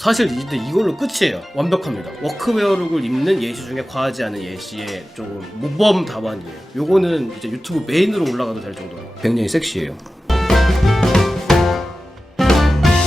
사실 이제 이걸로 끝이에요. 완벽합니다. 워크웨어룩을 입는 예시 중에 과하지 않은 예시의 조금 모범 답안이에요. 요거는 이제 유튜브 메인으로 올라가도 될 정도로 굉장히 섹시해요.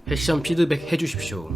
패션 피드백 해주십시오.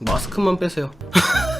마스크만 빼세요.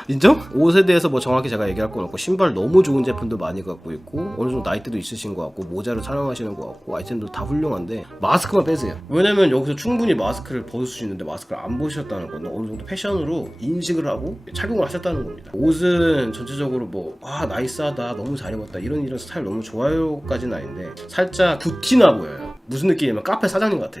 인정? 옷에 대해서 뭐 정확히 제가 얘기할 건 없고 신발 너무 좋은 제품도 많이 갖고 있고 어느 정도 나이대도 있으신 것 같고 모자를 사용하시는 것 같고 아이템도 다 훌륭한데 마스크만 빼세요. 왜냐면 여기서 충분히 마스크를 벗을 수 있는데 마스크를 안 벗으셨다는 건 어느 정도 패션으로 인식을 하고 착용을 하셨다는 겁니다. 옷은 전체적으로 뭐 아 나이스하다 너무 잘 입었다 이런 이런 스타일 너무 좋아요까지는 아닌데 살짝 부티나 보여요. 무슨 느낌이냐면 카페 사장님 같아.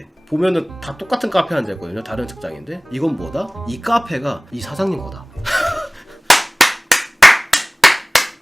보면은 다 똑같은 카페 앉아있거든요 다른 직장인데 이건 뭐다? 이 카페가 이 사장님 거다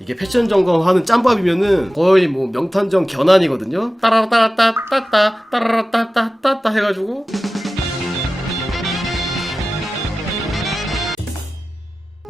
이게 패션 점검하는 짬밥이면은 거의 뭐 명탄정 견안이거든요. 따라따따따따 따라따따따따 해가지고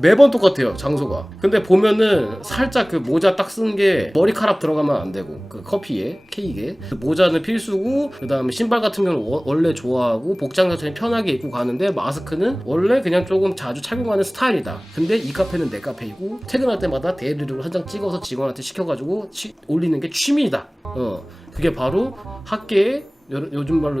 매번 똑같아요 장소가. 근데 보면은 살짝 그 모자 딱 쓴 게 머리카락 들어가면 안 되고 그 커피에 케이크에. 그 모자는 필수고 그 다음에 신발 같은 경우는 워- 원래 좋아하고 복장 자체는 편하게 입고 가는데 마스크는 원래 그냥 조금 자주 착용하는 스타일이다. 근데 이 카페는 내 카페이고 퇴근할 때마다 데일리로 한 장 찍어서 직원한테 시켜가지고 치- 올리는 게 취미이다. 어 그게 바로 학계에 요, 요즘 말로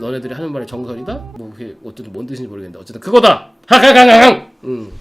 너네들이 하는 말이 정설이다? 뭐 그게 어쨌든 뭔 뜻인지 모르겠는데 어쨌든 그거다! 하하강강강 음.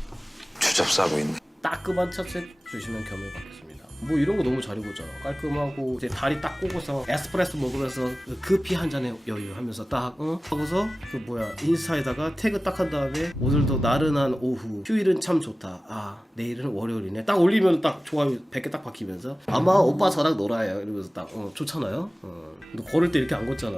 추잡싸고 있네. 따끔한 차색 주시면 겸을 받겠습니다. 뭐 이런 거 너무 잘 입었잖아. 깔끔하고 이제 다리 딱 꼬고서 에스프레소 먹으면서 그 커피 한 잔에 여유 하면서 딱 어? 하고서 그 뭐야 인스타에다가 태그 딱 한 다음에 오늘도 나른한 오후 휴일은 참 좋다. 아 내일은 월요일이네. 딱 올리면 딱 좋아요 100개 딱 박히면서 아마 오빠 저랑 놀아요 이러면서 딱 어, 좋잖아요. 어. 너 걸을 때 이렇게 안 걷잖아.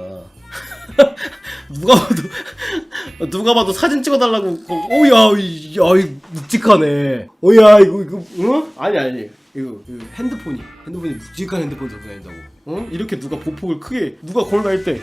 누가 봐도 누가 봐도 사진 찍어달라고 거- 오야 이- 야이 묵직하네 오야 이거 이거 어 아니 아니 이거, 이거 핸드폰이 핸드폰이 묵직한 핸드폰 들고 다닌다고. 어? 이렇게 누가 보폭을 크게 누가 걸어 다닐 때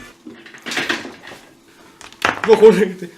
누가 걸어 다닐 때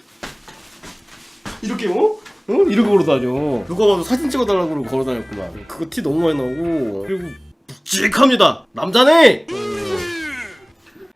이렇게 어? 어? 이렇게 걸어 다녀. 누가 봐도 사진 찍어달라고 그러고 걸어 다녔구만 그거 티 너무 많이 나오고. 그리고 묵직합니다. 남자네!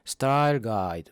스타일 가이드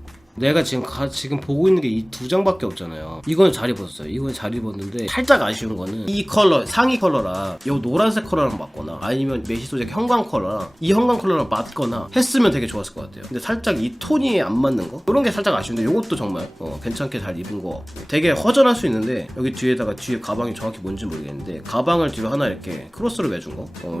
내가 지금 가, 지금 보고 있는 게 이 두 장밖에 없잖아요. 이건 잘 입었어요. 이건 잘 입었는데 살짝 아쉬운 거는 이 컬러 상의 컬러랑 요 노란색 컬러랑 맞거나 아니면 메시 소재 형광 컬러랑 이 형광 컬러랑 맞거나 했으면 되게 좋았을 것 같아요. 근데 살짝 이 톤이 안 맞는 거 이런 게 살짝 아쉬운데 요것도 정말 어, 괜찮게 잘 입은 거 되게 허전할 수 있는데 여기 뒤에다가 뒤에 가방이 정확히 뭔지 모르겠는데 가방을 뒤로 하나 이렇게 크로스로 매준 거 어,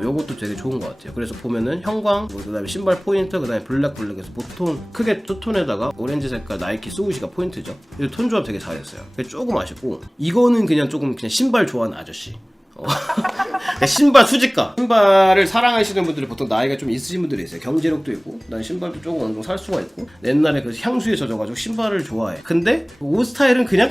요것도 되게 좋은 것 같아요. 그래서 보면은 형광 뭐 그다음에 신발 포인트 그다음에 블랙 블랙에서 보통 크게 투톤에다가 오렌지 색깔 나이키 스우시가 포인트죠. 이톤 조합 되게 잘했어요. 조금 아쉽고 이거는 그냥 조금 그냥 신발 좋아하는 아저씨. 어. 신발 수집가 신발을 사랑하시는 분들이 보통 나이가 좀 있으신 분들이 있어요 경제력도 있고 난 신발도 조금 어느 정도 살 수가 있고 옛날에 그 향수에 젖어가지고 신발을 좋아해 근데 옷 스타일은 그냥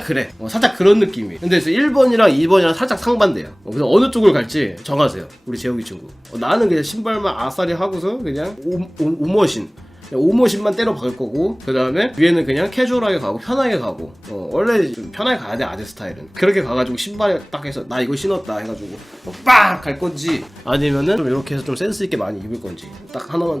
그래 어, 살짝 그런 느낌이 근데 그래서 1번이랑 2번이랑 살짝 상반돼요 어, 그래서 어느 쪽을 갈지 정하세요 우리 재욱이 친구 어, 나는 그냥 신발만 아싸리 하고서 그냥 오, 오, 오머신 오머신만 때려 박을 거고 그 다음에 위에는 그냥 캐주얼하게 가고 편하게 가고. 어, 원래 좀 편하게 가야 돼 아재 스타일은. 그렇게 가가지고 신발에 딱 해서 나 이거 신었다 해가지고 빡갈 건지 아니면은 좀 이렇게 해서 좀 센스 있게 많이 입을 건지. 딱 하나만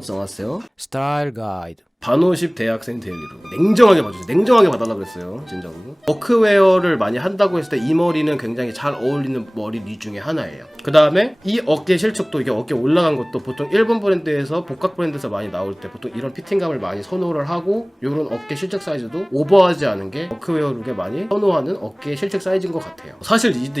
정하세요. 스타일 가이드 반오십 대학생 데일리로 냉정하게 봐주세요. 냉정하게 봐달라 그랬어요. 진짜로. 워크웨어를 많이 한다고 했을 때 이 머리는 굉장히 잘 어울리는 머리 중에 하나예요. 그 다음에 이 어깨 실축도 이게 어깨 올라간 것도 보통 일본 브랜드에서 복각 브랜드에서 많이 나올 때 보통 이런 피팅감을 많이 선호를 하고 이런 어깨 실측 사이즈도 오버하지 않은 게 워크웨어 룩에 많이 선호하는 어깨 실측 사이즈인 것 같아요. 사실 이제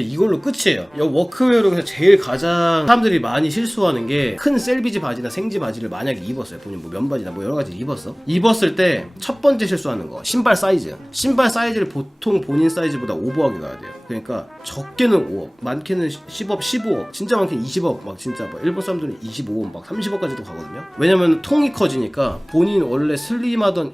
이걸로 끝이에요. 이 워크웨어 룩에서 제일 가장 사람들이 많이 실수하는 게 큰 셀비지 바지나 생지 바지를 만약에 입었어요. 본인 뭐 면바지나 뭐 여러 가지 입었어. 입었을 때 첫 번째 실수하는 거 신발 사이즈. 신발 사이즈를 보통 본인 사이즈보다 오버하게 가야 돼요. 그러니까 적게는 5억, 많게는 10억, 15억, 진짜 많게는 20억, 막 진짜 막 일본 사람들은 25억, 막 30억까지도 가거든요. 왜냐면 통이 커지니까 본인 원래 슬림하던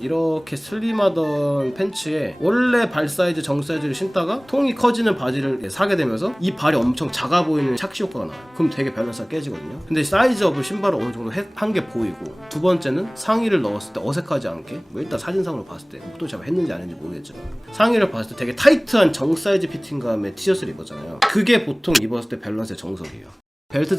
이렇게 슬림하던 팬츠에 원래 발 사이즈 정 사이즈를 신다가 통이 커지는 바지를 사게 되면서 이 발이 엄청 작아 보이는 착시 효과가 나요. 그럼 되게 밸런스가 깨지거든요. 근데 사이즈업을 신발을 어느 정도 한 게 보이고 두 번째는 상의를 넣었을 때 어색하지 않게 뭐 일단 사진상으로 봤을 때또 제가 했는지 안 했는지 모르겠지만 상의를 봤을 때 되게 타이트한 정 사이즈 피팅 감의 티셔츠를 입었잖아요. 그게 보통 입었을 때 밸런스의 정석이에요. 벨트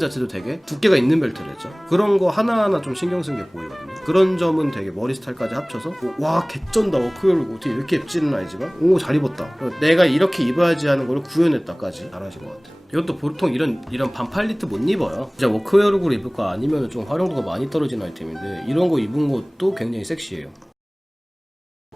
자체도 되게 두께가 있는 벨트를 했죠. 그런 거 하나하나 좀 신경 쓴 게 보이거든요. 그런 점은 되게 머리 스타일까지 합쳐서 오, 와 개쩐다 워크웨어를 어떻게 이렇게 입지는 알지만 오 잘 입었다. 내가 이렇게 입어야지 하는 걸 구현했다까지 잘하신 것 같아요. 이것도 보통 이런 이런 반팔 니트 못 입어요. 진짜 워크웨어룩으로 입을 거 아니면 좀 활용도가 많이 떨어지는 아이템인데 이런 거 입은 것도 굉장히 섹시해요.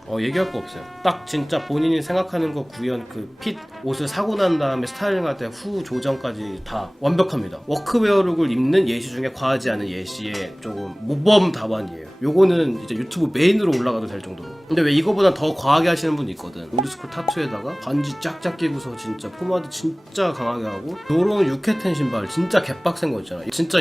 어 얘기할 거 없어요. 딱 진짜 본인이 생각하는 거 구현 그 핏 옷을 사고 난 다음에 스타일링할 때 후 조정까지 다 완벽합니다. 워크웨어룩을 입는 예시 중에 과하지 않은 예시의 조금 모범 답안이에요. 요거는 이제 유튜브 메인으로 올라가도 될 정도로. 근데 왜 이거보다 더 과하게 하시는 분이 있거든. 올드스쿨 타투에다가 반지 쫙쫙 끼고서 진짜 포마드 진짜 강하게 하고 요런 육회텐 신발 진짜 개빡센 거 있잖아. 진짜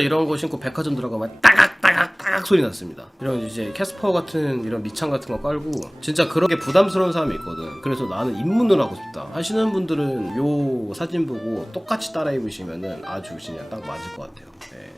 이런 거 신고 백화점 들어가면 따각 따각 따각 소리 났습니다. 이런 이제 캐스퍼 같은 이런 밑창 같은 거 깔고 진짜 그렇게 부담스러운 사람이 있거든. 그래서 나는 입문을 하고 싶다 하시는 분들은 요 사진 보고 똑같이 따라 입으시면은 아주 그냥 딱 맞을 것 같아요. 네.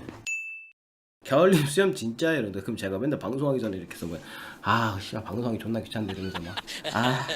겨울님 수염 진짜 이런데 그럼 제가 맨날 방송하기 전에 이렇게 해서 뭐아 씨발 방송하기 존나 귀찮네 이러면서 막아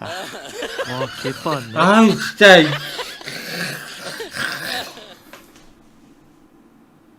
와 개빠네. 아유 진짜